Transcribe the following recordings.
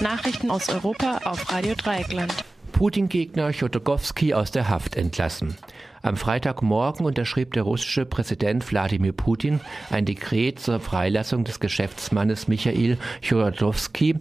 Nachrichten aus Europa auf Radio Dreieckland. Putin-Gegner Chodorkowski aus der Haft entlassen. Am Freitagmorgen unterschrieb der russische Präsident Wladimir Putin ein Dekret zur Freilassung des Geschäftsmannes Michail Chodorkowski.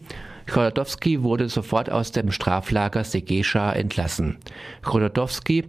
Chodorkowski wurde sofort aus dem Straflager Segescha entlassen. Chodorkowski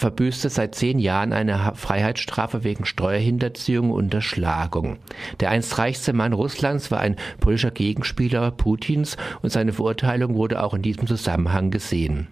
verbüßte seit zehn Jahren eine Freiheitsstrafe wegen Steuerhinterziehung und Unterschlagung. Der einst reichste Mann Russlands war ein politischer Gegenspieler Putins und seine Verurteilung wurde auch in diesem Zusammenhang gesehen.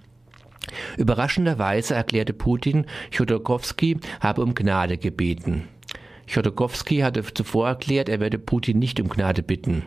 Überraschenderweise erklärte Putin, Chodorkowski habe um Gnade gebeten. Chodorkowski hatte zuvor erklärt, er werde Putin nicht um Gnade bitten.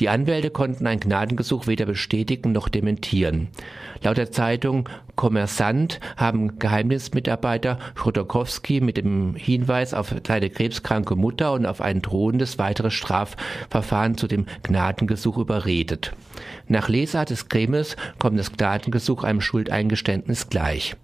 Die Anwälte konnten ein Gnadengesuch weder bestätigen noch dementieren. Laut der Zeitung Kommersant haben Geheimdienstmitarbeiter Chodorkowski mit dem Hinweis auf seine krebskranke Mutter und auf ein drohendes weiteres Strafverfahren zu dem Gnadengesuch überredet. Nach Lesart des Kremls kommt das Gnadengesuch einem Schuldeingeständnis gleich.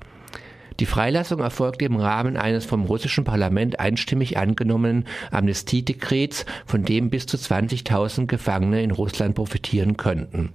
Die Freilassung erfolgte im Rahmen eines vom russischen Parlament einstimmig angenommenen Amnestiedekrets, von dem bis zu 20.000 Gefangene in Russland profitieren könnten.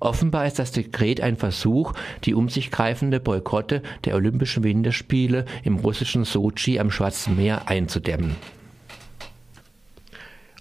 Offenbar ist das Dekret ein Versuch, die um sich greifende Boykotte der Olympischen Winterspiele im russischen Sochi am Schwarzen Meer einzudämmen.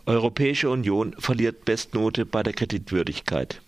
Europäische Union verliert Bestnote bei der Kreditwürdigkeit.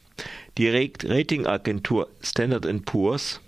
Die Ratingagentur Standard Poor's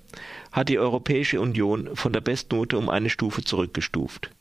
hat die Europäische Union von der Bestnote um eine Stufe zurückgestuft.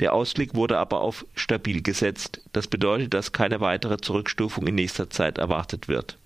Der Ausblick wurde aber auf stabil gesetzt. Das bedeutet, dass keine weitere Zurückstufung in nächster Zeit erwartet wird.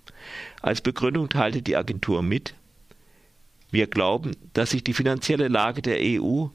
Als Begründung teilte die Agentur mit, wir glauben, dass sich die finanzielle Lage der EU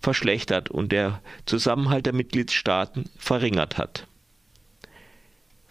verschlechtert und der Zusammenhalt der Mitgliedstaaten verringert hat.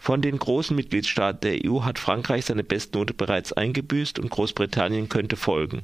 Von den großen Mitgliedstaaten der EU hat Frankreich seine Bestnote bereits eingebüßt und Großbritannien könnte folgen.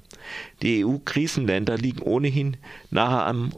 Die EU-Krisenländer liegen ohnehin nahe am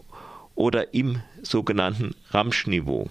oder im sogenannten Ramschniveau.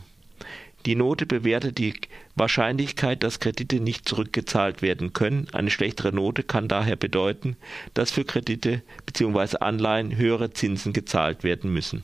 Die Note bewertet die Wahrscheinlichkeit, dass Kredite nicht zurückgezahlt werden können. Eine schlechtere Note kann daher bedeuten, dass für Kredite bzw. Anleihen höhere Zinsen gezahlt werden müssen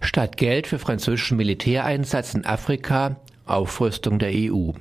statt Geld für französischen Militäreinsatz in Afrika Aufrüstung der EU.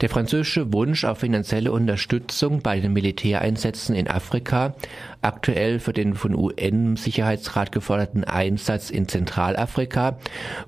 Der französische Wunsch auf finanzielle Unterstützung bei den Militäreinsätzen in Afrika, aktuell für den von UN-Sicherheitsrat geforderten Einsatz in Zentralafrika,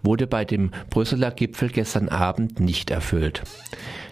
wurde bei dem Brüsseler Gipfel gestern Abend nicht erfüllt.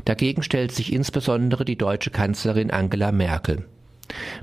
Dagegen stellt sich insbesondere die deutsche Kanzlerin Angela Merkel.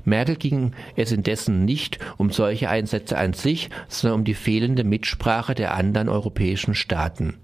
Merkel ging es indessen nicht um solche Einsätze an sich, sondern um die fehlende Mitsprache der anderen europäischen Staaten.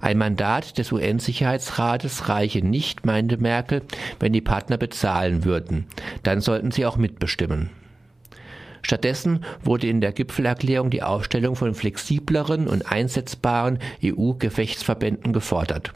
Ein Mandat des UN-Sicherheitsrates reiche nicht, meinte Merkel, wenn die Partner bezahlen würden. Dann sollten sie auch mitbestimmen. Stattdessen wurde in der Gipfelerklärung die Aufstellung von flexibleren und einsetzbaren EU-Gefechtsverbänden gefordert.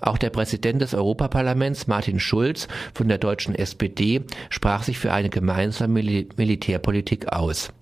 Auch der Präsident des Europaparlaments, Martin Schulz von der deutschen SPD, sprach sich für eine gemeinsame Mil Militärpolitik aus.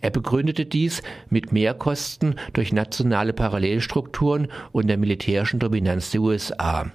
Er begründete dies mit Mehrkosten durch nationale Parallelstrukturen und der militärischen Dominanz der USA.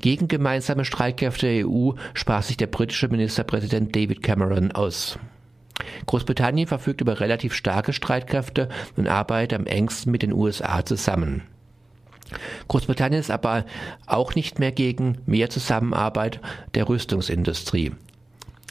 Gegen gemeinsame Streitkräfte der EU sprach sich der britische Ministerpräsident David Cameron aus. Großbritannien verfügt über relativ starke Streitkräfte und arbeitet am engsten mit den USA zusammen. Großbritannien ist aber auch nicht mehr gegen mehr Zusammenarbeit der Rüstungsindustrie.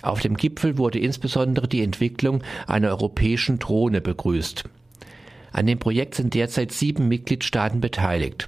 Auf dem Gipfel wurde insbesondere die Entwicklung einer europäischen Drohne begrüßt. An dem Projekt sind derzeit sieben Mitgliedstaaten beteiligt.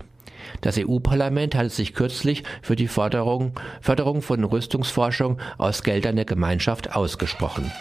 Das EU-Parlament hatte sich kürzlich für die Förderung, Förderung von Rüstungsforschung aus Geldern der Gemeinschaft ausgesprochen.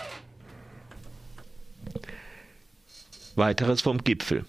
Weiteres vom Gipfel.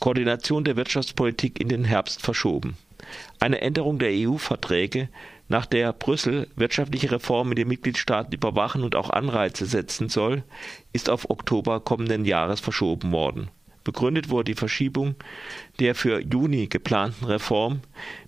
Koordination der Wirtschaftspolitik in den Herbst verschoben. Eine Änderung der EU-Verträge, nach der Brüssel wirtschaftliche Reformen in den Mitgliedstaaten überwachen und auch Anreize setzen soll, ist auf Oktober kommenden Jahres verschoben worden. Begründet wurde die Verschiebung der für Juni geplanten Reform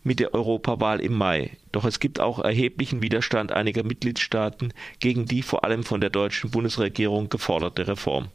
mit der Europawahl im Mai. Doch es gibt auch erheblichen Widerstand einiger Mitgliedstaaten gegen die vor allem von der deutschen Bundesregierung geforderte Reform.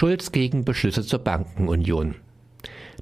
Schulz gegen Beschlüsse zur Bankenunion.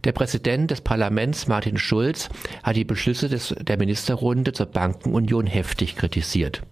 Der Präsident des Parlaments Martin Schulz hat die Beschlüsse des, der Ministerrunde zur Bankenunion heftig kritisiert.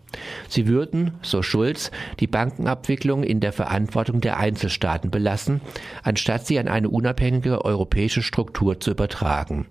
Sie würden, so Schulz, die Bankenabwicklung in der Verantwortung der Einzelstaaten belassen, anstatt sie an eine unabhängige europäische Struktur zu übertragen.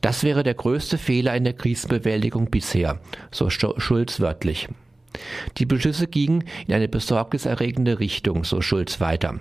Das wäre der größte Fehler in der Krisenbewältigung bisher, so Schulz wörtlich. Die Beschlüsse gingen in eine besorgniserregende Richtung, so Schulz weiter.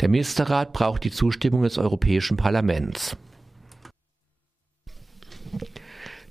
Der Ministerrat braucht die Zustimmung des Europäischen Parlaments.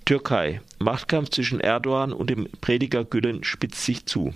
Türkei. Machtkampf zwischen Erdogan und dem Prediger Gülen spitzt sich zu.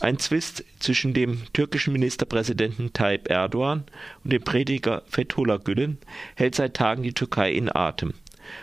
Ein Zwist zwischen dem türkischen Ministerpräsidenten Tayyip Erdogan und dem Prediger Fethullah Gülen hält seit Tagen die Türkei in Atem.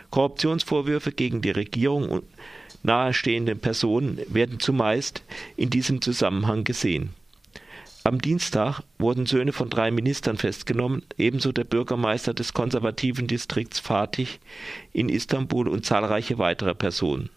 Korruptionsvorwürfe gegen die Regierung und nahestehende Personen werden zumeist in diesem Zusammenhang gesehen. Am Dienstag wurden Söhne von drei Ministern festgenommen, ebenso der Bürgermeister des konservativen Distrikts Fatih in Istanbul und zahlreiche weitere Personen.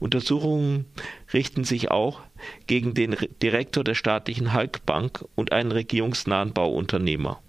Untersuchungen richten sich auch gegen den Direktor der staatlichen Halkbank und einen regierungsnahen Bauunternehmer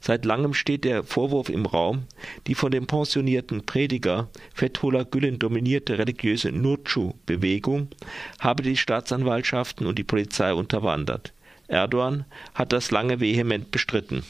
Seit langem steht der Vorwurf im Raum, die von dem pensionierten Prediger Fethullah Gülen dominierte religiöse Nurcu-Bewegung habe die Staatsanwaltschaften und die Polizei unterwandert. Erdogan hat das lange vehement bestritten.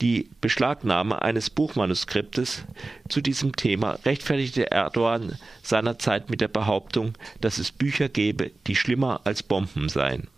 Die Beschlagnahme eines Buchmanuskriptes zu diesem Thema rechtfertigte Erdogan seinerzeit mit der Behauptung, dass es Bücher gebe, die schlimmer als Bomben seien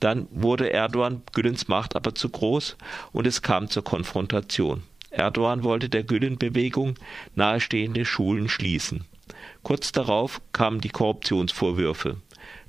dann wurde Erdogan Gülens Macht aber zu groß und es kam zur Konfrontation. Erdogan wollte der Gülen-Bewegung nahestehende Schulen schließen. Kurz darauf kamen die Korruptionsvorwürfe.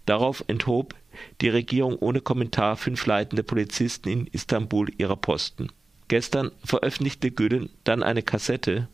Darauf enthob die Regierung ohne Kommentar fünf leitende Polizisten in Istanbul ihrer Posten. Gestern veröffentlichte Gülen dann eine Kassette,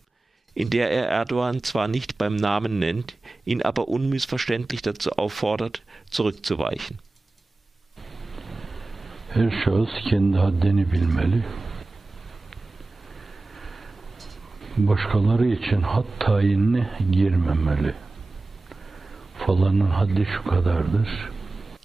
in der er Erdogan zwar nicht beim Namen nennt, ihn aber unmissverständlich dazu auffordert, zurückzuweichen. Her şahıs kendi haddini bilmeli. Başkaları için had tayinine girmemeli. Falanın haddi şu kadardır.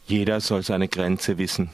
Jeder soll seine Grenze wissen.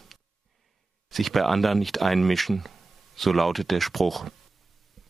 Sich bei anderen nicht einmischen, so lautet der Spruch.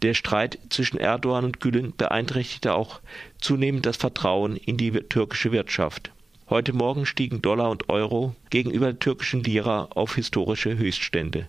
Der Streit zwischen Erdogan und Gülen beeinträchtigte auch zunehmend das Vertrauen in die türkische Wirtschaft. Heute Morgen stiegen Dollar und Euro gegenüber der türkischen Lira auf historische Höchststände